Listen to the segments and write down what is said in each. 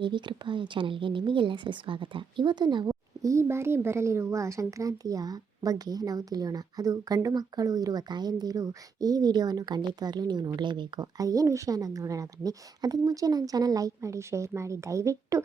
ದೇವಿ ಕೃಪಾ ಚಾನಲ್ಗೆ ನಿಮಗೆಲ್ಲ ಸುಸ್ವಾಗತ. ಇವತ್ತು ನಾವು ಈ ಬಾರಿ ಬರಲಿರುವ ಸಂಕ್ರಾಂತಿಯ ಬಗ್ಗೆ ನಾವು ತಿಳಿಯೋಣ. ಅದು ಗಂಡು ಮಕ್ಕಳು ಇರುವ ತಾಯಂದಿರು ಈ ವಿಡಿಯೋವನ್ನು ಖಂಡಿತವಾಗ್ಲೂ ನೀವು ನೋಡಲೇಬೇಕು. ಅದು ಏನು ವಿಷಯ ಅನ್ನೋದು ನೋಡೋಣ ಬನ್ನಿ. ಅದಕ್ಕೆ ಮುಂಚೆ ನನ್ನ ಚಾನಲ್ ಲೈಕ್ ಮಾಡಿ, ಶೇರ್ ಮಾಡಿ, ದಯವಿಟ್ಟು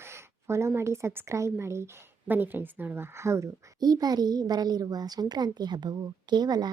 ಫಾಲೋ ಮಾಡಿ, ಸಬ್ಸ್ಕ್ರೈಬ್ ಮಾಡಿ. ಬನ್ನಿ ಫ್ರೆಂಡ್ಸ್, ನೋಡುವ. ಹೌದು, ಈ ಬಾರಿ ಬರಲಿರುವ ಸಂಕ್ರಾಂತಿ ಹಬ್ಬವು ಕೇವಲ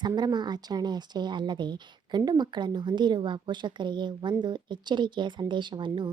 ಸಂಭ್ರಮ ಆಚರಣೆ ಅಷ್ಟೇ ಅಲ್ಲದೆ ಗಂಡು ಮಕ್ಕಳನ್ನು ಹೊಂದಿರುವ ಪೋಷಕರಿಗೆ ಒಂದು ಎಚ್ಚರಿಕೆಯ ಸಂದೇಶವನ್ನು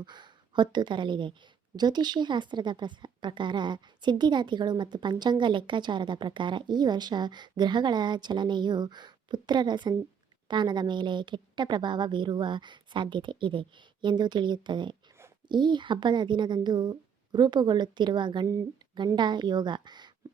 ಹೊತ್ತು ತರಲಿದೆ. ಜ್ಯೋತಿಷ್ಯ ಶಾಸ್ತ್ರದ ಪ್ರಸ, ಪ್ರಕಾರ ಸಿದ್ಧಿದಾತಿಗಳು ಮತ್ತು ಪಂಚಾಂಗ ಲೆಕ್ಕಾಚಾರದ ಪ್ರಕಾರ ಈ ವರ್ಷ ಗ್ರಹಗಳ ಚಲನೆಯು ಪುತ್ರರ ಸಂತಾನದ ಮೇಲೆ ಕೆಟ್ಟ ಪ್ರಭಾವ ಬೀರುವ ಸಾಧ್ಯತೆ ಇದೆ ಎಂದು ತಿಳಿಯುತ್ತದೆ. ಈ ಹಬ್ಬದ ದಿನದಂದು ರೂಪುಗೊಳ್ಳುತ್ತಿರುವ ಗಂ ಗಂಡ ಯೋಗ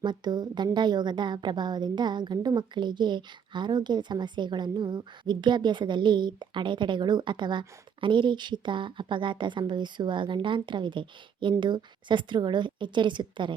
ಮತ್ತು ದಂಡ ಯೋಗದ ಪ್ರಭಾವದಿಂದ ಗಂಡು ಮಕ್ಕಳಿಗೆ ಆರೋಗ್ಯ ಸಮಸ್ಯೆಗಳನ್ನು ವಿದ್ಯಾಭ್ಯಾಸದಲ್ಲಿ ಅಡೆತಡೆಗಳು ಅಥವಾ ಅನಿರೀಕ್ಷಿತ ಅಪಘಾತ ಸಂಭವಿಸುವ ಗಂಡಾಂತರವಿದೆ ಎಂದು ಶಸ್ತ್ರುಗಳು ಎಚ್ಚರಿಸುತ್ತಾರೆ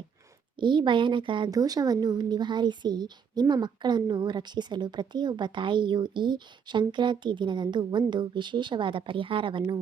ಈ ಭಯಾನಕ ದೋಷವನ್ನು ನಿವಾರಿಸಿ ನಿಮ್ಮ ಮಕ್ಕಳನ್ನು ರಕ್ಷಿಸಲು ಪ್ರತಿಯೊಬ್ಬ ತಾಯಿಯು ಈ ಸಂಕ್ರಾಂತಿ ದಿನದಂದು ಒಂದು ವಿಶೇಷವಾದ ಪರಿಹಾರವನ್ನು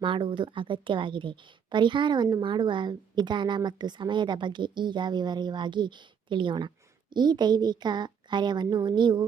ಮಾಡುವುದು ಅಗತ್ಯವಾಗಿದೆ. ಪರಿಹಾರವನ್ನು ಮಾಡುವ ವಿಧಾನ ಮತ್ತು ಸಮಯದ ಬಗ್ಗೆ ಈಗ ವಿವರವಾಗಿ ತಿಳಿಯೋಣ. ಈ ದೈವಿಕ ಕಾರ್ಯವನ್ನು ನೀವು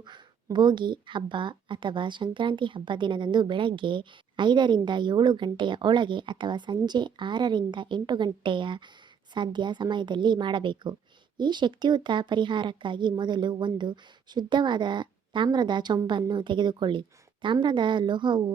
ಭೋಗಿ ಹಬ್ಬ ಅಥವಾ ಸಂಕ್ರಾಂತಿ ಹಬ್ಬ ದಿನದಂದು ಬೆಳಗ್ಗೆ ಐದರಿಂದ ಏಳು ಗಂಟೆಯ ಒಳಗೆ ಅಥವಾ ಸಂಜೆ ಆರರಿಂದ ಎಂಟು ಗಂಟೆಯ ಸಾಧ್ಯ ಸಮಯದಲ್ಲಿ ಮಾಡಬೇಕು. ಈ ಶಕ್ತಿಯುತ ಪರಿಹಾರಕ್ಕಾಗಿ ಮೊದಲು ಒಂದು ಶುದ್ಧವಾದ ತಾಮ್ರದ ಚೊಂಬನ್ನು ತೆಗೆದುಕೊಳ್ಳಿ. ತಾಮ್ರದ ಲೋಹವು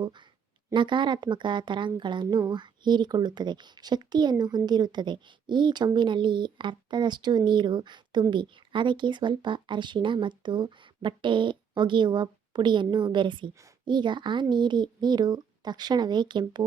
ನಕಾರಾತ್ಮಕ ತರಂಗಗಳನ್ನು ಹೀರಿಕೊಳ್ಳುತ್ತದೆ, ಶಕ್ತಿಯನ್ನು ಹೊಂದಿರುತ್ತದೆ. ಈ ಚೊಂಬಿನಲ್ಲಿ ಅರ್ಧದಷ್ಟು ನೀರು ತುಂಬಿ, ಅದಕ್ಕೆ ಸ್ವಲ್ಪ ಅರಿಶಿಣ ಮತ್ತು ಬಟ್ಟೆ ಒಗೆಯುವ ಪುಡಿಯನ್ನು ಬೆರೆಸಿ. ಈಗ ಆ ನೀರಿ, ನೀರು ತಕ್ಷಣವೇ ಕೆಂಪು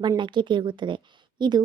ಬಣ್ಣಕ್ಕೆ ತಿರುಗುತ್ತದೆ. ಇದು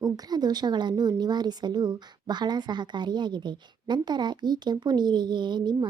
ಉಗ್ರ ದೋಷಗಳನ್ನು ನಿವಾರಿಸಲು ಬಹಳ ಸಹಕಾರಿಯಾಗಿದೆ. ನಂತರ ಈ ಕೆಂಪು ನೀರಿಗೆ ನಿಮ್ಮ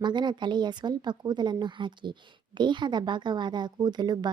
ಮಗನ ತಲೆಯ ಸ್ವಲ್ಪ ಕೂದಲನ್ನು ಹಾಕಿ, ದೇಹದ ಭಾಗವಾದ ಕೂದಲು ಬ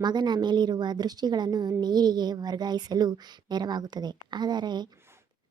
ಮಗನ ಮೇಲಿರುವ ದೃಷ್ಟಿಗಳನ್ನು ನೀರಿಗೆ ವರ್ಗಾಯಿಸಲು ನೆರವಾಗುತ್ತದೆ. ಆದರೆ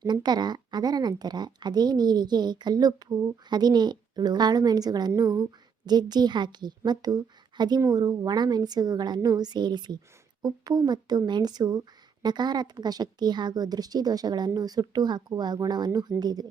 ನಂತರ, ಅದರ ನಂತರ ಅದೇ ನೀರಿಗೆ ಕಲ್ಲುಪ್ಪು ಹದಿನೇಳು ಕಾಳುಮೆಣಸುಗಳನ್ನು ಜಜ್ಜಿ ಹಾಕಿ ಮತ್ತು ಹದಿಮೂರು ಒಣಮೆಣಸುಗಳನ್ನು ಸೇರಿಸಿ. ಉಪ್ಪು ಮತ್ತು ಮೆಣಸು ನಕಾರಾತ್ಮಕ ಶಕ್ತಿ ಹಾಗೂ ದೃಷ್ಟಿದೋಷಗಳನ್ನು ಸುಟ್ಟು ಹಾಕುವ ಗುಣವನ್ನು ಹೊಂದಿದೆ.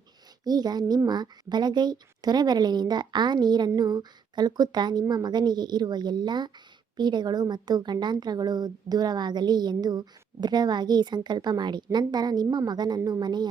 ಈಗ ನಿಮ್ಮ ಬಲಗೈ ತೊರೆಬೆರಳಿನಿಂದ ಆ ನೀರನ್ನು ಕಲಕುತ್ತಾ ನಿಮ್ಮ ಮಗನಿಗೆ ಇರುವ ಎಲ್ಲ ಪೀಡೆಗಳು ಮತ್ತು ಗಂಡಾಂತರಗಳು ದೂರವಾಗಲಿ ಎಂದು ದೃಢವಾಗಿ ಸಂಕಲ್ಪ ಮಾಡಿ. ನಂತರ ನಿಮ್ಮ ಮಗನನ್ನು ಮನೆಯ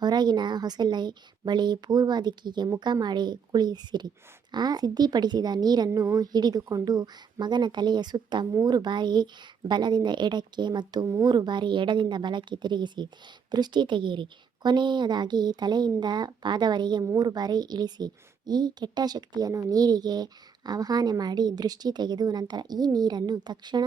ಹೊರಗಿನ ಹೊಸಲೈ ಬಳಿ ಪೂರ್ವ ದಿಕ್ಕಿಗೆ ಮುಖ ಮಾಡಿ ಕುಳಿಸಿರಿ. ಆ ಸಿದ್ಧಿಪಡಿಸಿದ ನೀರನ್ನು ಹಿಡಿದುಕೊಂಡು ಮಗನ ತಲೆಯ ಸುತ್ತ ಮೂರು ಬಾರಿ ಬಲದಿಂದ ಎಡಕ್ಕೆ ಮತ್ತು ಮೂರು ಬಾರಿ ಎಡದಿಂದ ಬಲಕ್ಕೆ ತಿರುಗಿಸಿ. ದೃಷ್ಟಿ ತೆಗೆಯಿರಿ. ಕೊನೆಯದಾಗಿ ತಲೆಯಿಂದ ಪಾದವರೆಗೆ ಮೂರು ಬಾರಿ ಇಳಿಸಿ. ಈ ಕೆಟ್ಟ ಶಕ್ತಿಯನ್ನು ನೀರಿಗೆ ಆವಾಹನೆ ಮಾಡಿ ದೃಷ್ಟಿ ತೆಗೆದು ನಂತರ ಈ ನೀರನ್ನು ತಕ್ಷಣ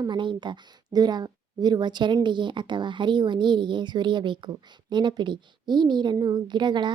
ಮನೆಯಿಂದ ದೂರವಿರುವ ಚರಂಡಿಗೆ ಅಥವಾ ಹರಿಯುವ ನೀರಿಗೆ ಸುರಿಯಬೇಕು. ನೆನಪಿಡಿ, ಈ ನೀರನ್ನು ಗಿಡಗಳ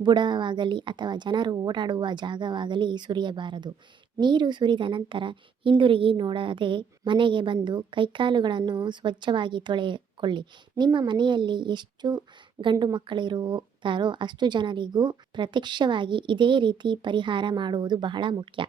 ಬುಡವಾಗಲಿ ಅಥವಾ ಜನರು ಓಡಾಡುವ ಜಾಗವಾಗಲಿ ಸುರಿಯಬಾರದು. ನೀರು ಸುರಿದ ನಂತರ ಹಿಂದಿರುಗಿ ನೋಡದೆ ಮನೆಗೆ ಬಂದು ಕೈಕಾಲುಗಳನ್ನು ಸ್ವಚ್ಛವಾಗಿ ತೊಳೆಕೊಳ್ಳಿ. ನಿಮ್ಮ ಮನೆಯಲ್ಲಿ ಎಷ್ಟು ಗಂಡು ಮಕ್ಕಳಿರುತ್ತಾರೋ ಅಷ್ಟು ಜನರಿಗೂ ಪ್ರತ್ಯಕ್ಷವಾಗಿ ಇದೇ ರೀತಿ ಪರಿಹಾರ ಮಾಡುವುದು ಬಹಳ ಮುಖ್ಯ.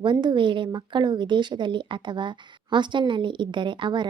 ಒಂದು ವೇಳೆ ಮಕ್ಕಳು ವಿದೇಶದಲ್ಲಿ ಅಥವಾ ಹಾಸ್ಟೆಲ್ನಲ್ಲಿ ಇದ್ದರೆ ಅವರ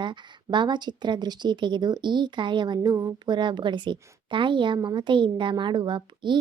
ಭಾವಚಿತ್ರ ದೃಷ್ಟಿ ತೆಗೆದು ಈ ಕಾರ್ಯವನ್ನು ಪೂರ್ಣಗೊಳಿಸಿ ತಾಯಿಯ ಮಮತೆಯಿಂದ ಮಾಡುವ ಈ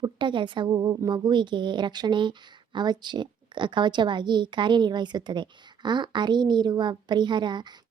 ಪುಟ್ಟ ಕೆಲಸವು ಮಗುವಿಗೆ ರಕ್ಷಣೆ ಅವಚ ಕವಚವಾಗಿ ಕಾರ್ಯನಿರ್ವಹಿಸುತ್ತದೆ. ಆ ಅರಿ ನೀರುವ ಪರಿಹಾರ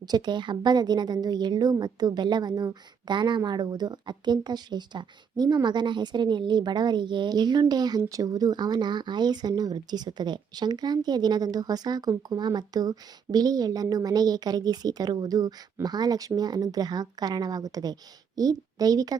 ಜೊತೆ ಹಬ್ಬದ ದಿನದಂದು ಎಳ್ಳು ಮತ್ತು ಬೆಲ್ಲವನ್ನು ದಾನ ಮಾಡುವುದು ಅತ್ಯಂತ ಶ್ರೇಷ್ಠ. ನಿಮ್ಮ ಮಗನ ಹೆಸರಿನಲ್ಲಿ ಬಡವರಿಗೆ ಎಳ್ಳುಂಡೆ ಹಂಚುವುದು ಅವನ ಆಯಸ್ಸನ್ನು ವೃದ್ಧಿಸುತ್ತದೆ. ಸಂಕ್ರಾಂತಿಯ ದಿನದಂದು ಹೊಸ ಕುಂಕುಮ ಮತ್ತು ಬಿಳಿ ಎಳ್ಳನ್ನು ಮನೆಗೆ ಖರೀದಿಸಿ ತರುವುದು ಮಹಾಲಕ್ಷ್ಮಿಯ ಅನುಗ್ರಹ ಕಾರಣವಾಗುತ್ತದೆ. ಈ ದೈವಿಕ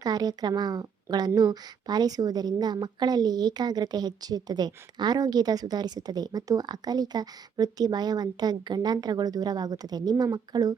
ಕಾರ್ಯಕ್ರಮಗಳನ್ನು ಪಾಲಿಸುವುದರಿಂದ ಮಕ್ಕಳಲ್ಲಿ ಏಕಾಗ್ರತೆ ಹೆಚ್ಚುತ್ತದೆ, ಆರೋಗ್ಯದ ಸುಧಾರಿಸುತ್ತದೆ ಮತ್ತು ಅಕಾಲಿಕ ವೃತ್ತಿ ಭಯವಂತ ಗಂಡಾಂತರಗಳು ದೂರವಾಗುತ್ತದೆ. ನಿಮ್ಮ ಮಕ್ಕಳು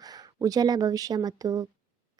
ಉಜ್ವಲ ಭವಿಷ್ಯ ಮತ್ತು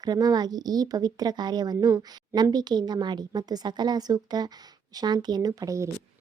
ಕ್ರಮವಾಗಿ ಈ ಪವಿತ್ರ ಕಾರ್ಯವನ್ನು ನಂಬಿಕೆಯಿಂದ ಮಾಡಿ ಮತ್ತು ಸಕಲ ಸೂಕ್ತ ಶಾಂತಿಯನ್ನು ಪಡೆಯಿರಿ.